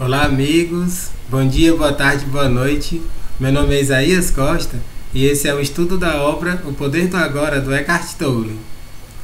Olá, amigos. Bom dia, boa tarde, boa noite. Meu nome é Isaías Costa e esse é o estudo da obra O Poder do Agora do Eckhart Tolle.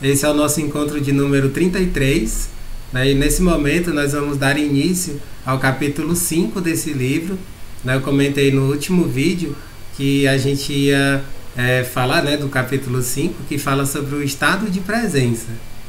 Esse é o nosso encontro de número 33. Né? E nesse momento nós vamos dar início ao capítulo 5 desse livro. Né? Eu comentei no último vídeo que a gente ia é, falar né, do capítulo 5, que fala sobre o estado de presença.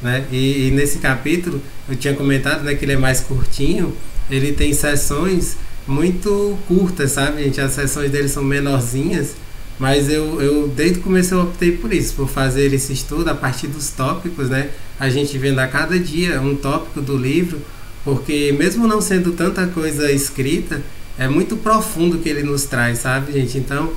Né? E, e, nesse capítulo eu tinha comentado né, que ele é mais curtinho, ele tem sessões muito curtas, sabe, gente? As sessões dele são menorzinhas, mas eu, eu desde o começo eu optei por isso, por fazer esse estudo a partir dos tópicos, né? A gente vendo a cada dia um tópico do livro, porque mesmo não sendo tanta coisa escrita, é muito profundo que ele nos traz, sabe, gente? Então,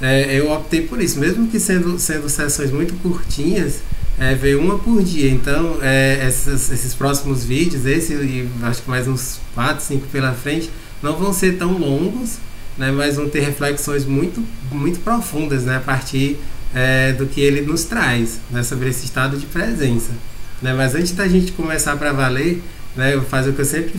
é, eu optei por isso, mesmo que sendo, sendo sessões muito curtinhas, é, veio uma por dia. Então, é, esses, esses próximos vídeos, esse e acho que mais uns 4, 5 pela frente, não vão ser tão longos, né, mas vão ter reflexões muito, muito profundas né, a partir é, do que ele nos traz né, sobre esse estado de presença. Né? Mas antes da gente começar para valer, né, eu faço o que eu sempre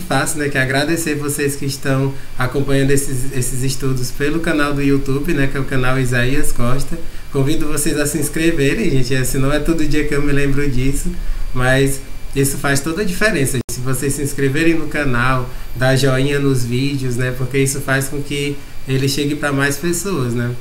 faço, né, que é agradecer vocês que estão acompanhando esses, esses estudos pelo canal do YouTube, né, que é o canal Isaías Costa. Convido vocês a se inscreverem, gente. Se não é todo dia que eu me lembro disso, mas isso faz toda a diferença. Se vocês se inscreverem no canal, dar joinha nos vídeos, né? Porque isso faz com que ele chegue para mais pessoas, né?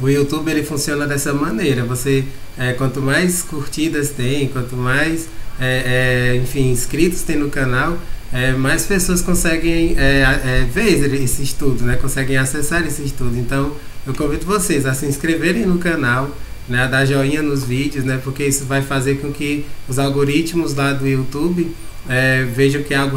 O YouTube ele funciona dessa maneira. Você, é, quanto mais curtidas tem, quanto mais, é, é, enfim, inscritos tem no canal, é, mais pessoas conseguem é, é, ver esse estudo, né? Conseguem acessar esse estudo. Então, eu convido vocês a se inscreverem no canal, né, a dar joinha nos vídeos, né, porque isso vai fazer com que os algoritmos lá do YouTube é, vejam que é algo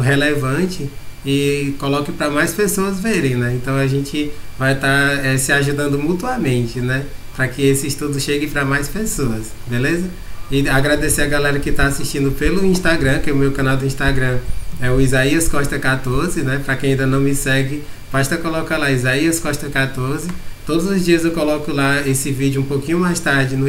relevante e coloque para mais pessoas verem, né? Então a gente vai estar tá, é, se ajudando mutuamente, né? Para que esse estudo chegue para mais pessoas, beleza? E agradecer a galera que está assistindo pelo Instagram, que é o meu canal do Instagram é o Isaías Costa 14, né? Para quem ainda não me segue, basta colocar lá Isaías Costa 14 Todos os dias eu coloco lá esse vídeo um pouquinho mais tarde no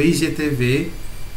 IGTV,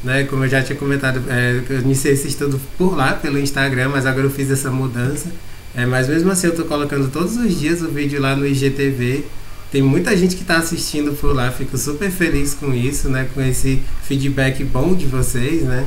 né? Como eu já tinha comentado, é, eu iniciei esse estudo por lá, pelo Instagram, mas agora eu fiz essa mudança. É, mas mesmo assim eu estou colocando todos os dias o vídeo lá no IGTV. Tem muita gente que está assistindo por lá, fico super feliz com isso, né? Com esse feedback bom de vocês, né?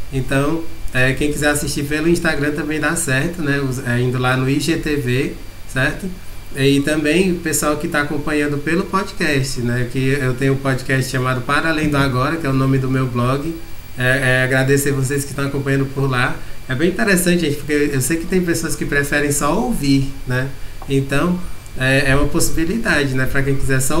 Então, é, quem quiser assistir pelo Instagram também dá certo, né? É, indo lá no IGTV, certo? E também o pessoal que está acompanhando pelo podcast, né? Que eu tenho um podcast chamado Para Além do Agora, que é o nome do meu blog. É, é agradecer vocês que estão acompanhando por lá. É bem interessante, gente, porque eu sei que tem pessoas que preferem só ouvir, né? Então, é, é uma possibilidade, né? Para quem quiser só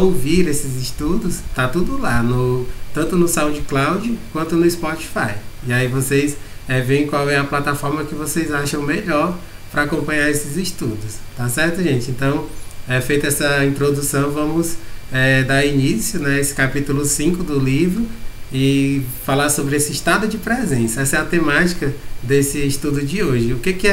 ouvir esses estudos, tá tudo lá, no, tanto no SoundCloud quanto no Spotify. E aí vocês é, veem qual é a plataforma que vocês acham melhor para acompanhar esses estudos, tá certo, gente? Então, é, feita essa introdução, vamos é, dar início né, a esse capítulo 5 do livro e falar sobre esse estado de presença. Essa é a temática desse estudo de hoje. O que, que é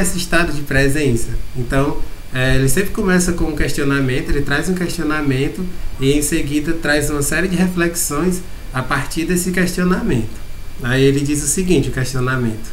esse estado de presença? Então, é, ele sempre começa com um questionamento, ele traz um questionamento e em seguida traz uma série de reflexões a partir desse questionamento. Aí ele diz o seguinte: o questionamento.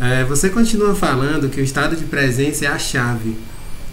É, você continua falando que o estado de presença é a chave.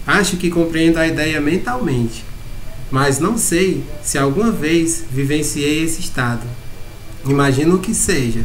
Acho que compreendo a ideia mentalmente, mas não sei se alguma vez vivenciei esse estado. Imagino que seja.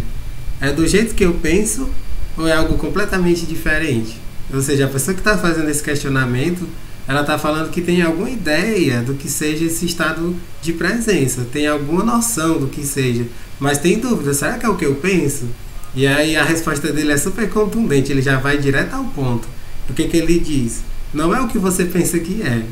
É do jeito que eu penso ou é algo completamente diferente? Ou seja, a pessoa que está fazendo esse questionamento, ela está falando que tem alguma ideia do que seja esse estado de presença, tem alguma noção do que seja, mas tem dúvida: será que é o que eu penso? E aí a resposta dele é super contundente, ele já vai direto ao ponto. O que, que ele diz? Não é o que você pensa que é.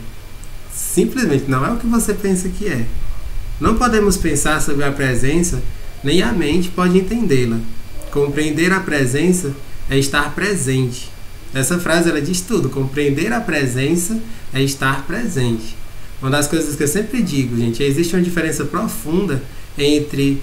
Simplesmente não é o que você pensa que é. Não podemos pensar sobre a presença, nem a mente pode entendê-la. Compreender a presença é estar presente. Essa frase ela diz tudo. Compreender a presença é estar presente. Uma das coisas que eu sempre digo, gente, é existe uma diferença profunda entre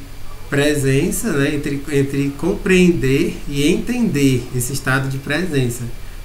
presença, né, entre, entre compreender e entender esse estado de presença.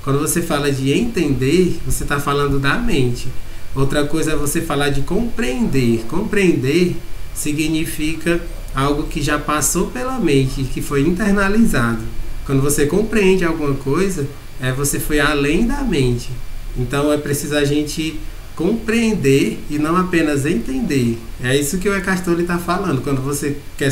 Quando você fala de entender, você está falando da mente. Outra coisa é você falar de compreender. Compreender significa algo que já passou pela mente, que foi internalizado. Quando você compreende alguma coisa, é você foi além da mente. Então é preciso a gente compreender e não apenas entender. É isso que o Eckhart Tolle está falando. Quando você quer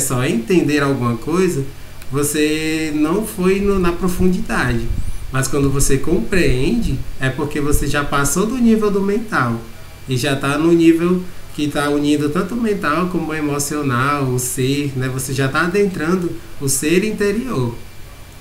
só entender alguma coisa, você não foi no, na profundidade. Mas quando você compreende, é porque você já passou do nível do mental e já está no nível que está unindo tanto o mental como o emocional, o ser, né? Você já está adentrando o ser interior.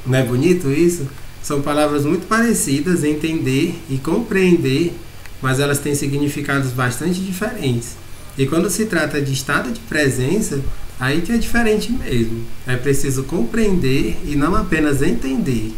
Não é bonito isso? São palavras muito parecidas, entender e compreender, mas elas têm significados bastante diferentes. E quando se trata de estado de presença, aí que é diferente mesmo. É preciso compreender e não apenas entender.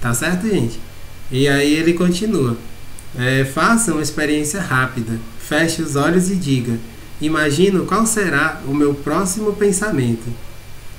Tá certo, gente? E aí ele continua. É, faça uma experiência rápida. Feche os olhos e diga: Imagino qual será o meu próximo pensamento.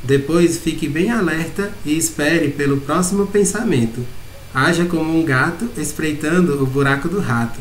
Depois fique bem alerta e espere pelo próximo pensamento. Haja como um gato espreitando o buraco do rato.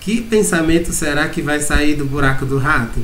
Que pensamento será que vai sair do buraco do rato?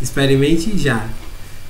Experimente já.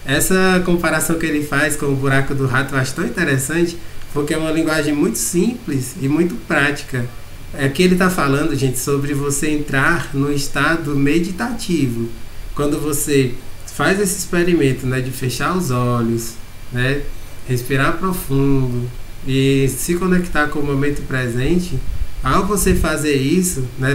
Essa comparação que ele faz com o buraco do rato eu acho tão interessante porque é uma linguagem muito simples e muito prática. É que ele está falando, gente, sobre você entrar no estado meditativo. Quando você faz esse experimento né, de fechar os olhos, né, respirar profundo e se conectar com o momento presente, ao você fazer isso, né,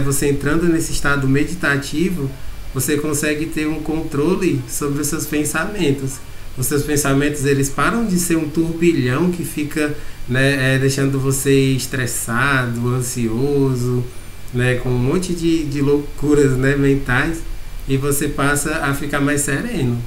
você entrando nesse estado meditativo, você consegue ter um controle sobre os seus pensamentos. Os seus pensamentos eles param de ser um turbilhão que fica né, é, deixando você estressado, ansioso, né, com um monte de, de loucuras né, mentais e você passa a ficar mais sereno.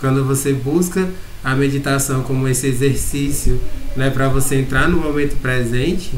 Quando você busca a meditação como esse exercício né, para você entrar no momento presente,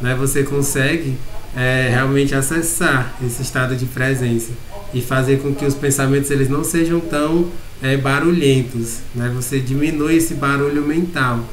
né, você consegue é, realmente acessar esse estado de presença e fazer com que os pensamentos eles não sejam tão é, barulhentos. Né? Você diminui esse barulho mental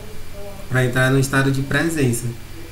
para entrar no estado de presença.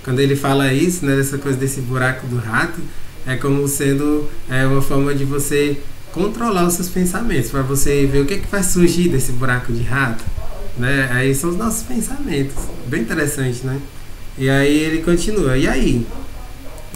Quando ele fala isso, né, dessa coisa desse buraco do rato, é como sendo é, uma forma de você controlar os seus pensamentos, para você ver o que, é que vai surgir desse buraco de rato. Né? Aí são os nossos pensamentos. Bem interessante, né? E aí ele continua, e aí?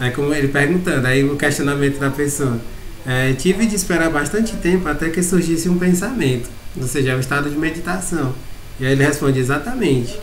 É como ele perguntando, aí o questionamento da pessoa. É, tive de esperar bastante tempo até que surgisse um pensamento, ou seja, é um estado de meditação. E aí ele responde exatamente.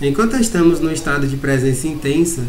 Enquanto estamos no estado de presença intensa,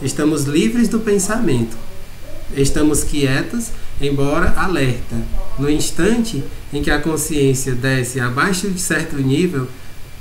estamos livres do pensamento. Estamos quietos embora alerta. No instante em que a consciência desce abaixo de certo nível,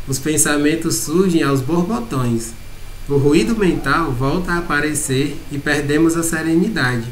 os pensamentos surgem aos borbotões. O ruído mental volta a aparecer e perdemos a serenidade.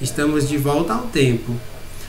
Estamos de volta ao tempo.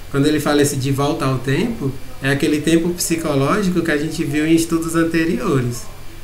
Quando ele fala esse de volta ao tempo, é aquele tempo psicológico que a gente viu em estudos anteriores,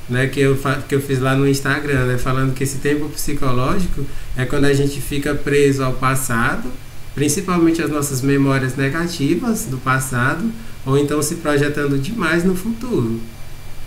né, que, eu, que eu fiz lá no Instagram, né, falando que esse tempo psicológico é quando a gente fica preso ao passado principalmente as nossas memórias negativas do passado, ou então se projetando demais no futuro.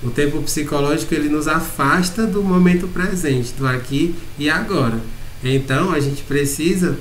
O tempo psicológico ele nos afasta do momento presente, do aqui e agora. Então a gente precisa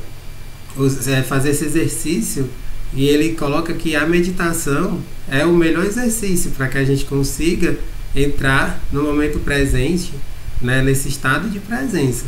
fazer esse exercício e ele coloca que a meditação é o melhor exercício para que a gente consiga entrar no momento presente, né, nesse estado de presença.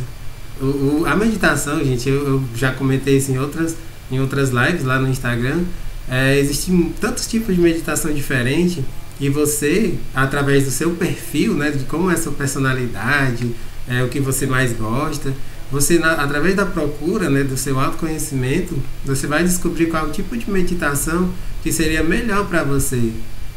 O, o, a meditação, gente, eu, eu já comentei isso em outras em outras lives lá no Instagram, é, existem tantos tipos de meditação diferente e você, através do seu perfil, né, de como é a sua personalidade, é, o que você mais gosta, você, na, através da procura né, do seu autoconhecimento, você vai descobrir qual tipo de meditação que seria melhor para você.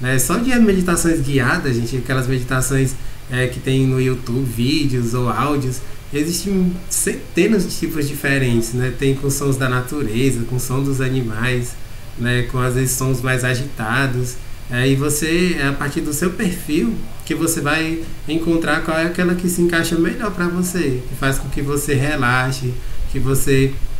Né? Só de meditações guiadas, gente, aquelas meditações é, que tem no YouTube, vídeos ou áudios, Existem centenas de tipos diferentes, né? Tem com sons da natureza, com som dos animais, né? Com às vezes sons mais agitados. É, e você, é a partir do seu perfil, que você vai encontrar qual é aquela que se encaixa melhor para você, que faz com que você relaxe, que você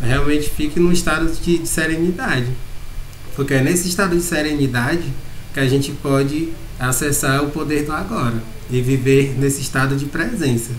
realmente fique num estado de, de serenidade. Porque é nesse estado de serenidade que a gente pode acessar o poder do agora e viver nesse estado de presença.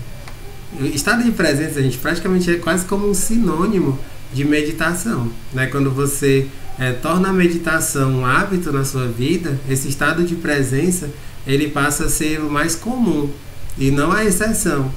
Estado de presença, a gente, praticamente é quase como um sinônimo de meditação. Né? Quando você é, torna a meditação um hábito na sua vida, esse estado de presença ele passa a ser o mais comum e não a exceção.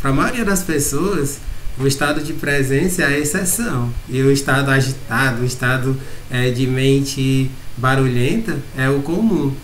Para a maioria das pessoas, o estado de presença é a exceção e o estado agitado, o estado é, de mente barulhenta é o comum.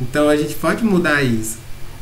Então a gente pode mudar isso.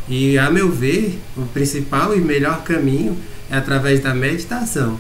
E a meu ver, o principal e melhor caminho é através da meditação.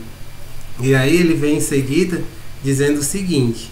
E aí ele vem em seguida dizendo o seguinte: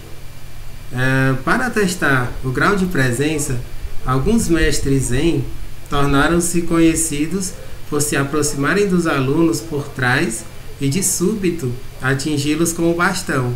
é, para testar o grau de presença, alguns mestres Zen tornaram-se conhecidos por se aproximarem dos alunos por trás e de súbito atingi-los com o bastão.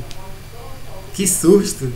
Que susto!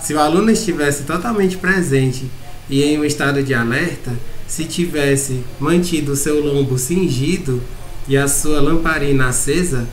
Se o aluno estivesse totalmente presente e em um estado de alerta, se tivesse mantido seu lombo cingido e a sua lamparina acesa,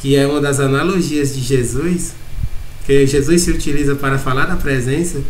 que é uma das analogias de Jesus, que Jesus se utiliza para falar da presença,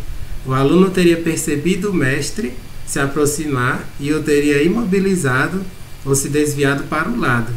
o aluno teria percebido o mestre se aproximar e o teria imobilizado ou se desviado para o lado.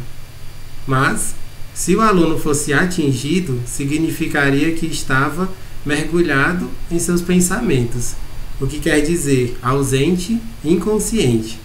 Mas, se o aluno fosse atingido, significaria que estava mergulhado em seus pensamentos, o que quer dizer ausente, inconsciente.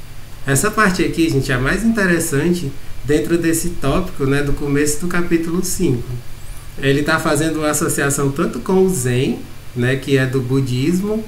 Essa parte aqui, gente, é a mais interessante dentro desse tópico né, do começo do capítulo 5. Ele está fazendo uma associação tanto com o Zen, né, que é do budismo,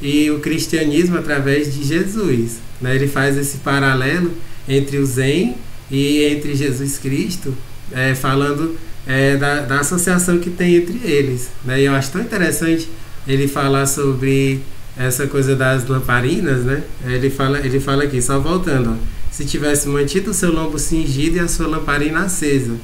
e o cristianismo através de Jesus. Né? Ele faz esse paralelo entre o Zen e entre Jesus Cristo, é, falando é, da, da, associação que tem entre eles. Né? E eu acho tão interessante ele falar sobre essa coisa das lamparinas, né? Ele fala, ele fala aqui, só voltando, ó, se tivesse mantido o seu lombo cingido e a sua lamparina acesa.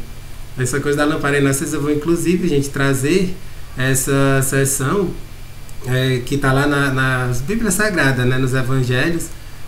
Essa coisa da lamparina acesa, eu vou inclusive, gente, trazer essa sessão é, que está lá na, nas Bíblias Sagradas, né, nos Evangelhos,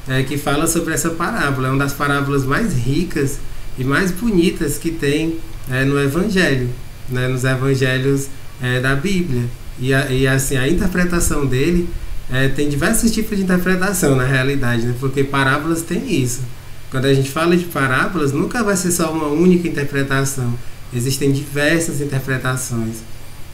é, que fala sobre essa parábola. É uma das parábolas mais ricas e mais bonitas que tem é, no Evangelho, né, nos Evangelhos é, da Bíblia. E, a, e assim, a interpretação dele é, tem diversos tipos de interpretação na realidade, né, porque parábolas tem isso. Quando a gente fala de parábolas, nunca vai ser só uma única interpretação. Existem diversas interpretações.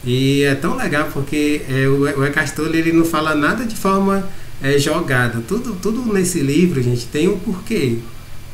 E é tão legal porque é, o, o Eckhart Tolle ele não fala nada de forma é, jogada. Tudo, tudo nesse livro, gente, tem um porquê.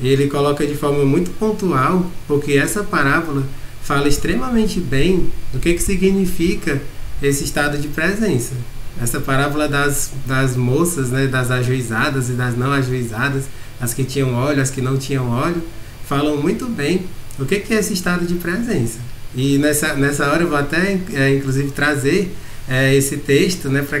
Ele coloca de forma muito pontual, porque essa parábola fala extremamente bem do que, que significa esse estado de presença. Essa parábola das, das moças, né, das ajuizadas e das não ajuizadas, as que tinham óleo, as que não tinham óleo, falam muito bem o que, que é esse estado de presença. E nessa, nessa hora eu vou até, é, inclusive, trazer é, esse texto né, para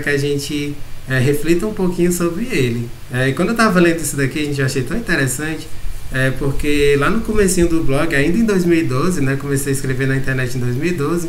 que a gente é, reflita um pouquinho sobre ele. É, quando eu estava lendo isso daqui, a gente achei tão interessante, é, porque lá no comecinho do blog, ainda em 2012, né, comecei a escrever na internet em 2012,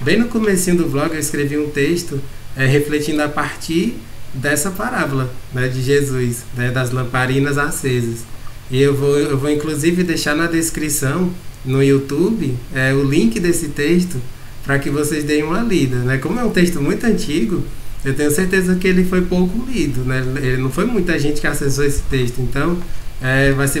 bem no comecinho do blog eu escrevi um texto é, refletindo a partir dessa parábola né, de Jesus, né, das lamparinas acesas. E eu vou, eu vou inclusive deixar na descrição no YouTube é, o link desse texto para que vocês deem uma lida. Né? Como é um texto muito antigo, eu tenho certeza que ele foi pouco lido. Né? Ele não foi muita gente que acessou esse texto. Então é, vai ser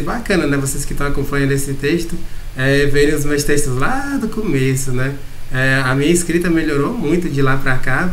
bacana, né? Vocês que estão acompanhando esse texto, é, verem os meus textos lá do começo, né? É, a minha escrita melhorou muito de lá para cá,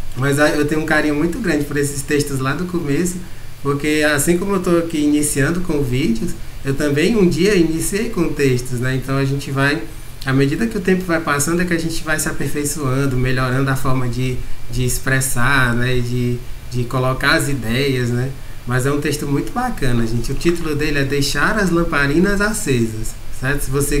mas eu tenho um carinho muito grande por esses textos lá do começo, porque assim como eu estou aqui iniciando com vídeos, eu também um dia iniciei com textos, né? Então a gente vai, à medida que o tempo vai passando, é que a gente vai se aperfeiçoando, melhorando a forma de, de expressar, né? De, de colocar as ideias, né? Mas é um texto muito bacana, gente. O título dele é Deixar as Lamparinas Acesas, certo? Se você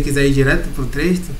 quiser ir direto para o texto,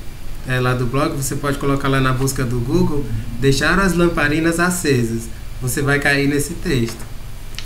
é, lá do blog, você pode colocar lá na busca do Google, Deixar as Lamparinas Acesas. Você vai cair nesse texto.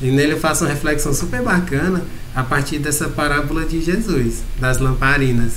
E nele eu faço uma reflexão super bacana a partir dessa parábola de Jesus, das lamparinas.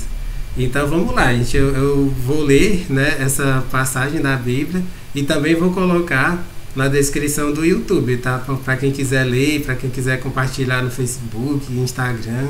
Então vamos lá, gente. Eu, eu vou ler né, essa passagem da Bíblia e também vou colocar na descrição do YouTube, tá? Para quem quiser ler, para quem quiser compartilhar no Facebook, Instagram,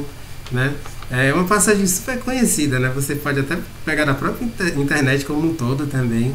né? É uma passagem super conhecida, né? Você pode até pegar da própria internet como um todo também.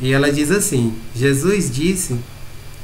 E ela diz assim: Jesus disse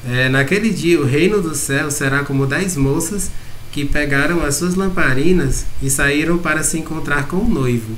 é, naquele dia, o reino do céu será como dez moças que pegaram as suas lamparinas e saíram para se encontrar com o noivo.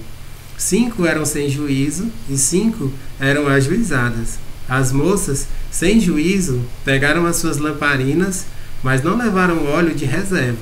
Cinco eram sem juízo e cinco eram ajuizadas. As moças, sem juízo, pegaram as suas lamparinas, mas não levaram óleo de reserva.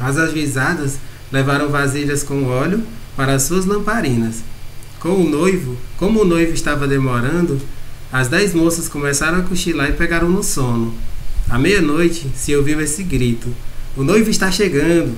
As ajuizadas levaram vasilhas com óleo para as suas lamparinas. Com o noivo, como o noivo estava demorando, as dez moças começaram a cochilar e pegaram no sono. À meia-noite se ouviu esse grito: O noivo está chegando!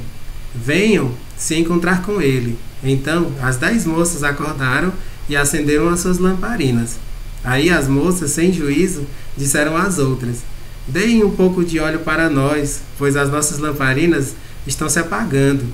Venham se encontrar com ele. Então as dez moças acordaram e acenderam as suas lamparinas. Aí as moças, sem juízo, disseram às outras: Deem um pouco de óleo para nós, pois as nossas lamparinas estão se apagando.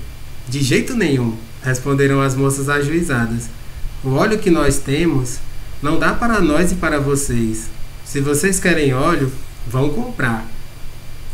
De jeito nenhum, responderam as moças ajuizadas. O óleo que nós temos não dá para nós e para vocês. Se vocês querem óleo, vão comprar.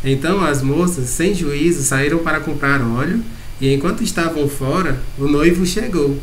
Então as moças, sem juízo, saíram para comprar óleo, e enquanto estavam fora, o noivo chegou.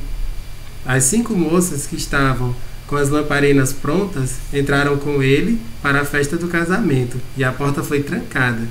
As cinco moças que estavam com as lamparinas prontas entraram com ele para a festa do casamento, e a porta foi trancada.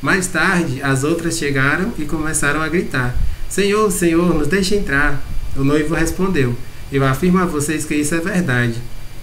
Mais tarde, as outras chegaram e começaram a gritar: Senhor, Senhor, nos deixe entrar. O noivo respondeu: eu afirmo a vocês que isso é verdade.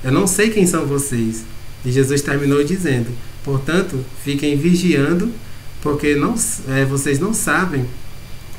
Eu não sei quem são vocês. E Jesus terminou dizendo: Portanto, fiquem vigiando, porque não, é, vocês não sabem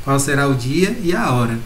qual será o dia e a hora.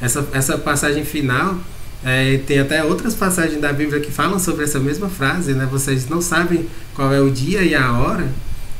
Essa, essa passagem final é, tem até outras passagens da Bíblia que falam sobre essa mesma frase, né? Vocês não sabem qual é o dia e a hora.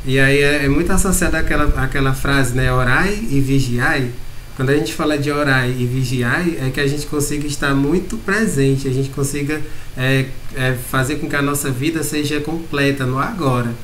E aí é, é muito associada àquela, àquela frase, né? Orai e vigiai. Quando a gente fala de orar e vigiar, é que a gente consiga estar muito presente, a gente consiga é, é, fazer com que a nossa vida seja completa no agora.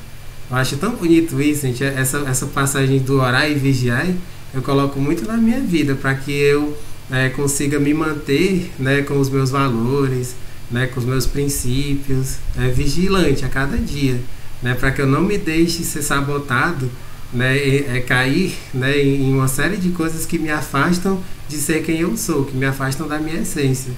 Eu acho tão bonito isso, gente, essa, essa passagem do orar e vigiar, eu coloco muito na minha vida, para que eu é, consiga me manter né, com os meus valores, né, com os meus princípios, é, vigilante a cada dia, né, para que eu não me deixe ser sabotado né, é cair né, em uma série de coisas que me afastam de ser quem eu sou, que me afastam da minha essência.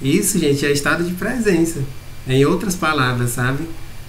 Isso, gente, é estado de presença, em outras palavras, sabe?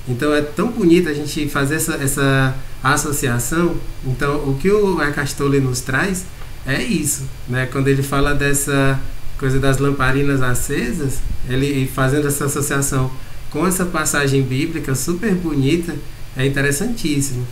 Então é tão bonito a gente fazer essa, essa associação. Então, o que o Eckhart nos traz é isso, né? Quando ele fala dessa coisa das lamparinas acesas, ele fazendo essa associação com essa passagem bíblica super bonita, é interessantíssimo.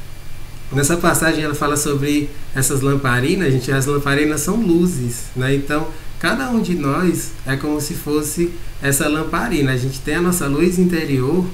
Nessa passagem ela fala sobre essas lamparinas, gente, as lamparinas são luzes, né? Então, cada um de nós é como se fosse essa lamparina. A gente tem a nossa luz interior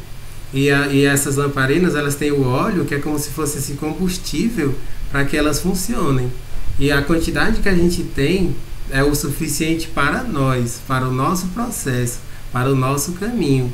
e, a, e essas lamparinas, elas têm o óleo, que é como se fosse esse combustível para que elas funcionem. E a quantidade que a gente tem é o suficiente para nós, para o nosso processo, para o nosso caminho.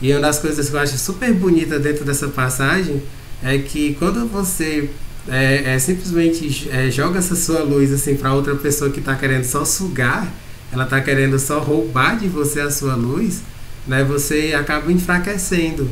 E uma das coisas que eu acho super bonita dentro dessa passagem é que quando você é, é simplesmente é, joga essa sua luz assim para outra pessoa que está querendo só sugar, ela está querendo só roubar de você a sua luz, né? Você acaba enfraquecendo,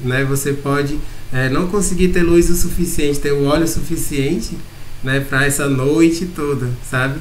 né? Você pode é, não conseguir ter luz o suficiente, ter o óleo suficiente, né? Para essa noite toda, sabe?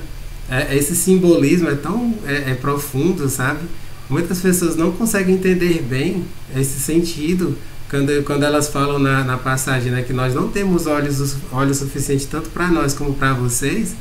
É, esse simbolismo é tão é, é profundo, sabe? Muitas pessoas não conseguem entender bem esse sentido quando, quando elas falam na, na passagem né, que nós não temos olhos, olhos suficiente tanto para nós como para vocês,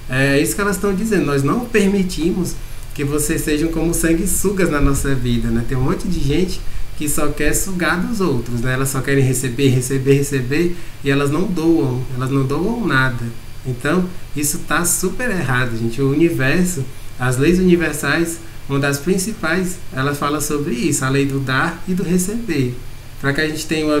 é isso que elas estão dizendo. Nós não permitimos que vocês sejam como sanguessugas na nossa vida. Né? Tem um monte de gente que só quer sugar dos outros, né? elas só querem receber, receber, receber e elas não doam, elas não doam nada. Então, isso está super errado, gente. O universo, as leis universais, uma das principais, ela fala sobre isso, a lei do dar e do receber. Para que a gente tenha uma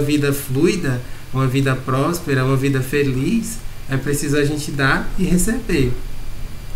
vida fluida, uma vida próspera, uma vida feliz, é preciso a gente dar e receber.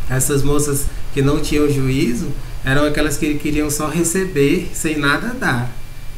Essas moças que não tinham juízo eram aquelas que queriam só receber sem nada dar.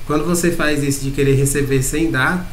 Quando você faz isso de querer receber sem dar,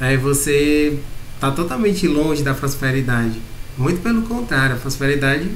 é, você está totalmente longe da prosperidade. Muito pelo contrário, a prosperidade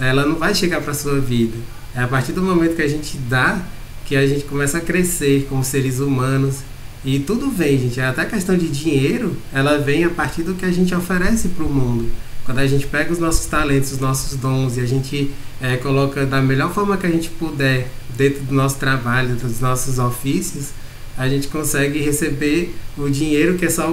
ela não vai chegar para sua vida. É a partir do momento que a gente dá que a gente começa a crescer como seres humanos, e tudo vem, gente. Até a questão de dinheiro, ela vem a partir do que a gente oferece para o mundo. Quando a gente pega os nossos talentos, os nossos dons e a gente é, coloca da melhor forma que a gente puder dentro do nosso trabalho, dos nossos ofícios, a gente consegue receber o dinheiro que é só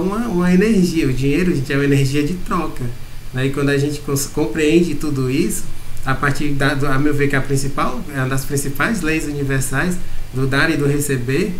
uma, uma energia. O dinheiro, gente, é uma energia de troca. Né? E quando a gente compreende tudo isso, a partir da, a meu ver que a principal, é uma das principais leis universais do dar e do receber,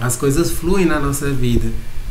as coisas fluem na nossa vida.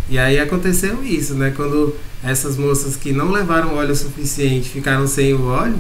E aí aconteceu isso, né? Quando essas moças que não levaram óleo suficiente ficaram sem o óleo,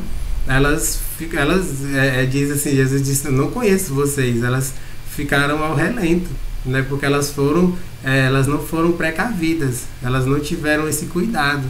elas, elas é, é, diz assim, Jesus disse, eu não conheço vocês, elas ficaram ao relento, né? Porque elas foram, é, elas não foram precavidas, elas não tiveram esse cuidado.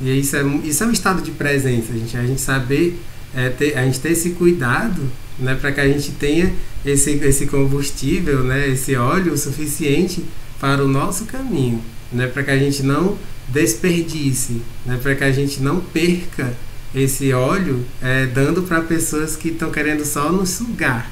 E isso é, isso é um estado de presença, a gente, a gente saber, é, ter, a gente ter esse cuidado, né? Para que a gente tenha esse, esse combustível, né? Esse óleo suficiente para o nosso caminho, né? Para que a gente não desperdice, né? Para que a gente não perca esse óleo é, dando para pessoas que estão querendo só nos sugar.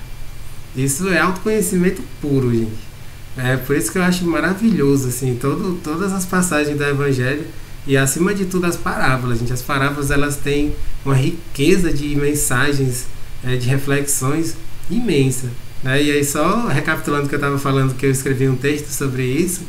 Isso é autoconhecimento puro, gente. É por isso que eu acho maravilhoso assim, todo, todas as passagens do Evangelho e acima de tudo as parábolas, gente. As parábolas elas têm uma riqueza de mensagens, é, de reflexões imensa. Né? E aí só recapitulando que eu estava falando, que eu escrevi um texto sobre isso.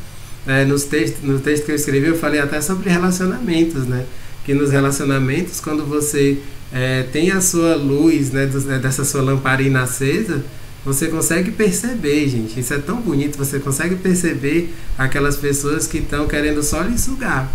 É, nos textos, no texto que eu escrevi eu falei até sobre relacionamentos, né? Que nos relacionamentos, quando você é, tem a sua luz, né, né, dessa sua lamparina acesa, você consegue perceber, gente. Isso é tão bonito. Você consegue perceber aquelas pessoas que estão querendo só lhe sugar.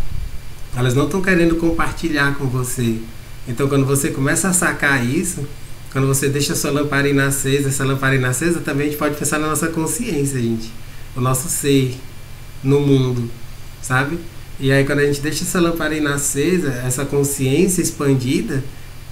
Elas não estão querendo compartilhar com você. Então, quando você começa a sacar isso, quando você deixa a sua lamparina acesa, essa lamparina acesa também a gente pode pensar na nossa consciência, gente. O nosso ser no mundo, sabe? E aí, quando a gente deixa essa lamparina acesa, essa consciência expandida,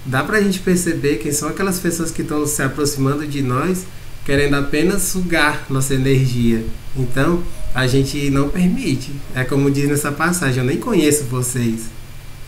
dá pra gente perceber quem são aquelas pessoas que estão se aproximando de nós querendo apenas sugar nossa energia. Então, a gente não permite. É como diz nessa passagem: eu nem conheço vocês.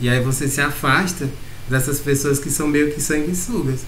E aí você se afasta dessas pessoas que são meio que sanguessugas.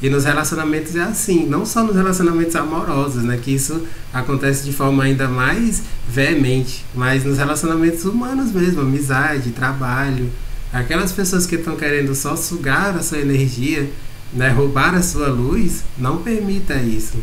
E nos relacionamentos é assim, não só nos relacionamentos amorosos, né, que isso acontece de forma ainda mais veemente, mas nos relacionamentos humanos mesmo, amizade, trabalho, aquelas pessoas que estão querendo só sugar a sua energia, né, roubar a sua luz, não permita isso.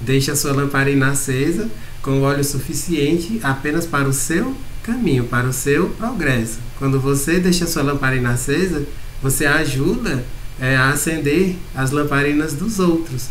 Deixe a sua lamparina acesa com óleo suficiente apenas para o seu caminho, para o seu progresso. Quando você deixa a sua lamparina acesa, você ajuda é, a acender as lamparinas dos outros.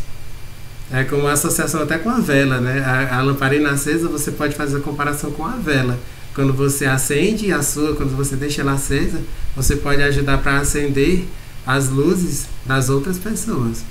É como uma associação até com a vela, né? A, a lamparina acesa você pode fazer a comparação com a vela. Quando você acende a sua, quando você deixa ela acesa, você pode ajudar para acender as luzes das outras pessoas.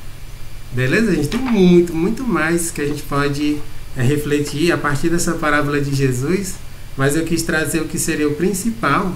Beleza? A gente tem muito, muito mais que a gente pode é, refletir a partir dessa parábola de Jesus, mas eu quis trazer o que seria o principal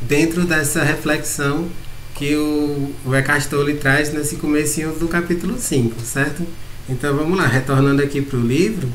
dentro dessa reflexão que o, Eckhart Tolle traz nesse comecinho do capítulo 5, certo? Então vamos lá, retornando aqui para o livro,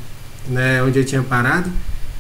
né, onde eu tinha parado,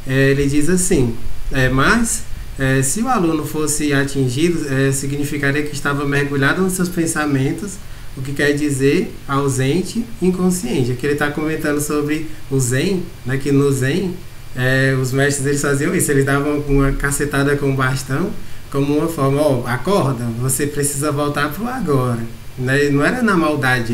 é, ele diz assim, é, mas é, se o aluno fosse atingido, é, significaria que estava mergulhado nos seus pensamentos o que quer dizer ausente, inconsciente. Aqui ele está comentando sobre o Zen, né, que no Zen é, os mestres eles faziam isso, eles davam uma cacetada com o bastão como uma forma, ó, acorda, você precisa voltar para o agora. Né? Não era na maldade,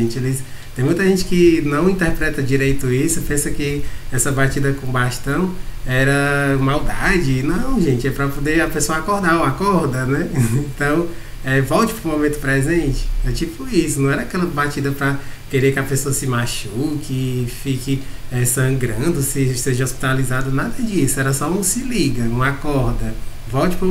gente. Eles, tem muita gente que não interpreta direito isso, pensa que essa batida com bastão era maldade. Não, gente, é para poder a pessoa acordar, ou acorda, né? Então, é, volte para o momento presente. É tipo isso, não era aquela batida para querer que a pessoa se machuque, fique é, sangrando, se, seja hospitalizado, nada disso. Era só um se liga, um acorda. Volte para o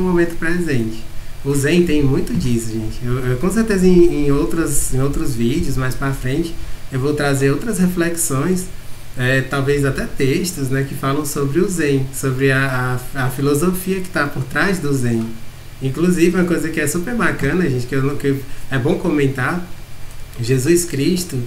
momento presente. O Zen tem muito disso, gente. Eu, eu com certeza em, em, outras, em outros vídeos mais para frente eu vou trazer outras reflexões, é, talvez até textos, né, que falam sobre o Zen, sobre a, a, a filosofia que está por trás do Zen. Inclusive, uma coisa que é super bacana, gente, que, eu, que é bom comentar, Jesus Cristo,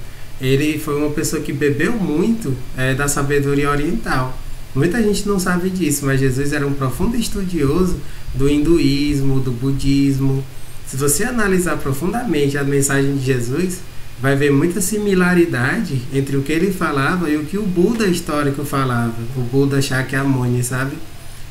ele foi uma pessoa que bebeu muito é, da sabedoria oriental. Muita gente não sabe disso, mas Jesus era um profundo estudioso do hinduísmo, do budismo. Se você analisar profundamente a mensagem de Jesus, vai ver muita similaridade entre o que ele falava e o que o Buda histórico falava, o Buda Shakyamuni, sabe?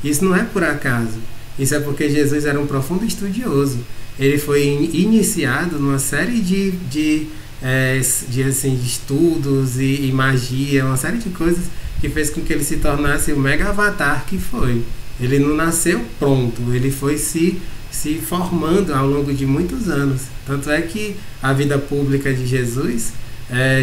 Isso não é por acaso. Isso é porque Jesus era um profundo estudioso. Ele foi iniciado numa série de, de, é, de, assim, de estudos e, e, magia, uma série de coisas que fez com que ele se tornasse o mega avatar que foi. Ele não nasceu pronto, ele foi se, se formando ao longo de muitos anos. Tanto é que a vida pública de Jesus é,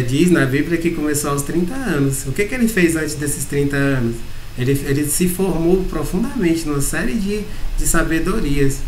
diz na Bíblia que começou aos 30 anos. O que, que ele fez antes desses 30 anos? Ele, ele se formou profundamente numa série de, de sabedorias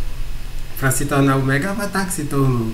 para se tornar o mega avatar que se tornou.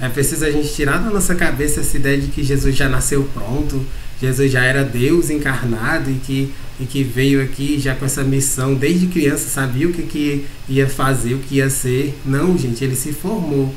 É preciso a gente tirar da nossa cabeça essa ideia de que Jesus já nasceu pronto, Jesus já era Deus encarnado e que, e que veio aqui já com essa missão desde criança, sabia o que, que ia fazer, o que ia ser. Não, gente, ele se formou.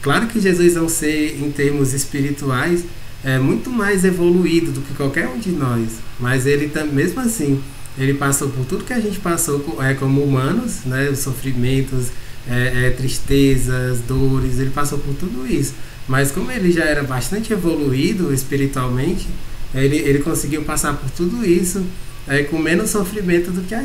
Claro que Jesus é um ser, em termos espirituais, é muito mais evoluído do que qualquer um de nós, mas ele mesmo assim, ele passou por tudo que a gente passou é, como humanos, né, os sofrimentos, é, é, tristezas, dores, ele passou por tudo isso. Mas como ele já era bastante evoluído espiritualmente, ele, ele conseguiu passar por tudo isso é, com menos sofrimento do que a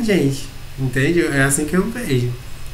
gente. Entende? É assim que eu vejo.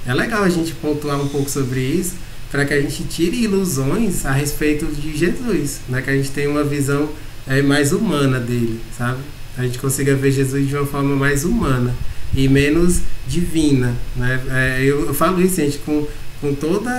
É legal a gente pontuar um pouco sobre isso para que a gente tire ilusões a respeito de Jesus, né? que a gente tenha uma visão é, mais humana dele, sabe? A gente consiga ver Jesus de uma forma mais humana e menos divina, né? É, eu, eu, falo isso, gente, com, com toda,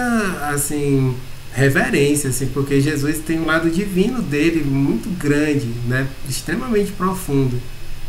assim, reverência, assim, porque Jesus tem um lado divino dele muito grande, né? Extremamente profundo,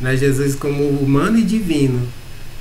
né? Jesus como humano e divino,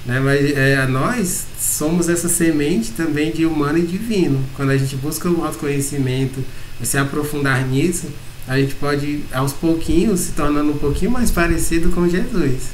né? Mas é, nós somos essa semente também de humano e divino. Quando a gente busca o autoconhecimento, se aprofundar nisso, a gente pode, aos pouquinhos, se tornando um pouquinho mais parecido com Jesus.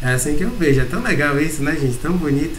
É assim que eu vejo. É tão legal isso, né, gente? Tão bonito.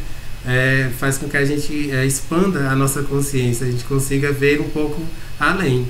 É, faz com que a gente é, expanda a nossa consciência, a gente consiga ver um pouco além.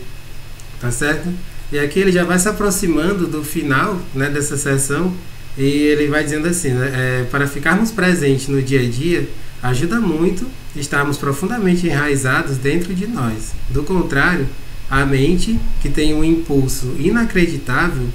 Tá certo? E aqui ele já vai se aproximando do final né, dessa sessão e ele vai dizendo assim: né, é, para ficarmos presentes no dia a dia, ajuda muito estarmos profundamente enraizados dentro de nós. Do contrário, a mente, que tem um impulso inacreditável,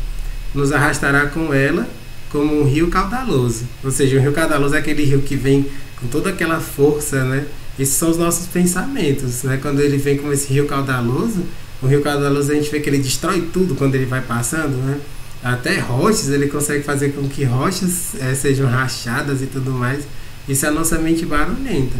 nos arrastará com ela como um rio caudaloso. Ou seja, o rio caudaloso é aquele rio que vem com toda aquela força, né? Esses são os nossos pensamentos, né? Quando ele vem com esse rio caudaloso, o rio caudaloso a gente vê que ele destrói tudo quando ele vai passando, né? Até rochas, ele consegue fazer com que rochas é, sejam rachadas e tudo mais. Isso é a nossa mente barulhenta.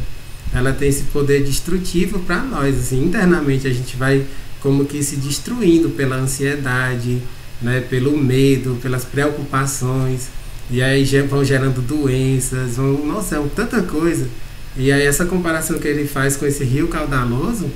Ela tem esse poder destrutivo para nós, assim, internamente a gente vai como que se destruindo pela ansiedade, né, pelo medo, pelas preocupações, e aí vão gerando doenças, vão, nossa, é tanta coisa. E aí essa comparação que ele faz com esse rio caudaloso,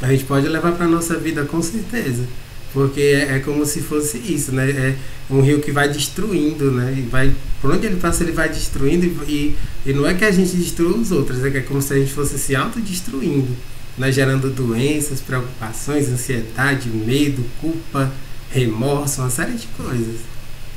a gente pode levar para nossa vida com certeza. Porque é, é, como se fosse isso, né? É um rio que vai destruindo, né? E vai, por onde ele passa, ele vai destruindo. E, e não é que a gente destrua os outros, é que é como se a gente fosse se autodestruindo, né? Gerando doenças, preocupações, ansiedade, medo, culpa, remorso, uma série de coisas.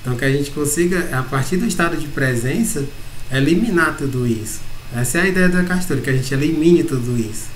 Então, que a gente consiga, a partir do estado de presença, eliminar tudo isso. Essa é a ideia da Castor, que a gente elimine tudo isso.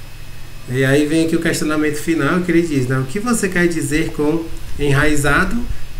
E aí vem aqui o questionamento final que ele diz: né, o que você quer dizer com enraizado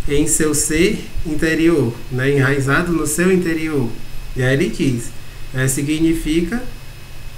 em seu ser interior? Né, enraizado no seu interior. E aí ele diz: é, significa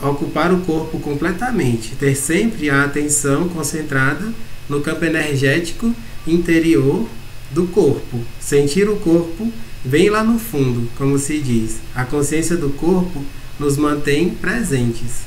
ocupar o corpo completamente, ter sempre a atenção concentrada no campo energético interior do corpo. Sentir o corpo bem lá no fundo, como se diz. A consciência do corpo nos mantém presentes.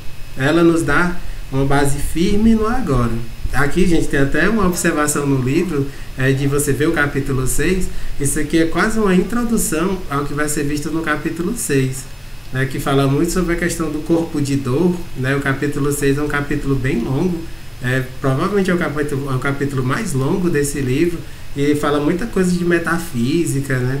Ela nos dá uma base firme no agora. Aqui, gente, tem até uma observação no livro é, de você ver o capítulo 6. Isso aqui é quase uma introdução ao que vai ser visto no capítulo 6, né, que fala muito sobre a questão do corpo de dor. Né, o capítulo 6 é um capítulo bem longo, é, provavelmente é o, capítulo, é o capítulo mais longo desse livro e fala muita coisa de metafísica, né?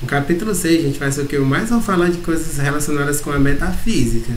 No capítulo 6, a gente vai ser o que eu mais vou falar de coisas relacionadas com a metafísica,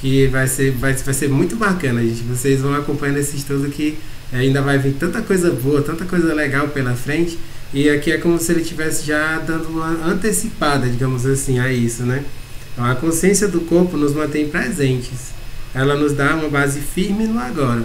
que vai ser, vai, vai ser muito bacana, gente. Vocês vão acompanhando esse estudo que ainda vai vir tanta coisa boa, tanta coisa legal pela frente. E aqui é como se ele estivesse já dando uma antecipada, digamos assim, a isso, né? Então, a consciência do corpo nos mantém presentes. Ela nos dá uma base firme no agora.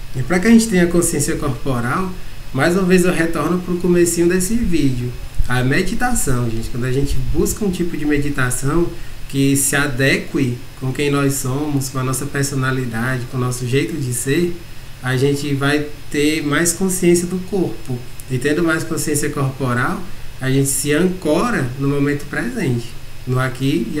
E para que a gente tenha consciência corporal, mais uma vez eu retorno para o comecinho desse vídeo. A meditação, gente, quando a gente busca um tipo de meditação que se adeque com quem nós somos, com a nossa personalidade, com o nosso jeito de ser, a gente vai ter mais consciência do corpo. E tendo mais consciência corporal, a gente se ancora no momento presente, no aqui e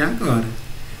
agora.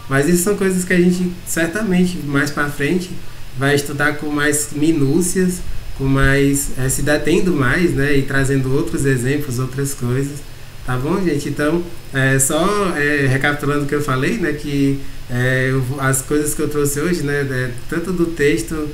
Mas isso são coisas que a gente certamente mais para frente vai estudar com mais minúcias, mais é, se detendo mais, né, e trazendo outros exemplos, outras coisas, tá bom, gente? Então, é, só é, recapitulando o que eu falei, né, que eu, as coisas que eu trouxe hoje, né, tanto do texto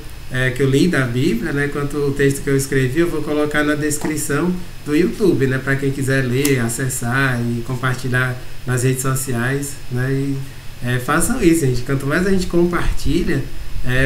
que eu li da Bíblia, né, quanto o texto que eu escrevi, eu vou colocar na descrição do YouTube, né, para quem quiser ler, acessar e compartilhar nas redes sociais, né, e façam isso, gente. Quanto mais a gente compartilha,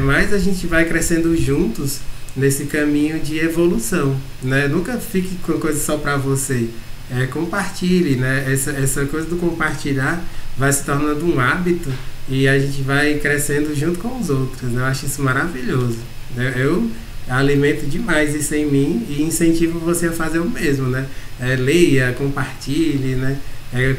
mais a gente vai crescendo juntos nesse caminho de evolução, né? Nunca fique com coisa só para você. É, compartilhe, né? Essa, essa coisa do compartilhar vai se tornando um hábito e a gente vai crescendo junto com os outros. Né? Eu acho isso maravilhoso. Né? Eu alimento demais isso em mim e incentivo você a fazer o mesmo, né? É, leia, compartilhe, né? É,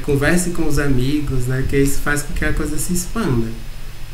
converse com os amigos, né? Que isso faz com que a coisa se expanda.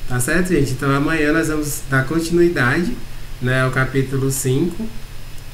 Tá certo, gente? Então amanhã nós vamos dar continuidade né, ao capítulo 5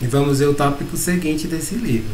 e vamos ver o tópico seguinte desse livro.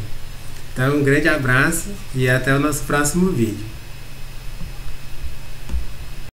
Então um grande abraço e até o nosso próximo vídeo.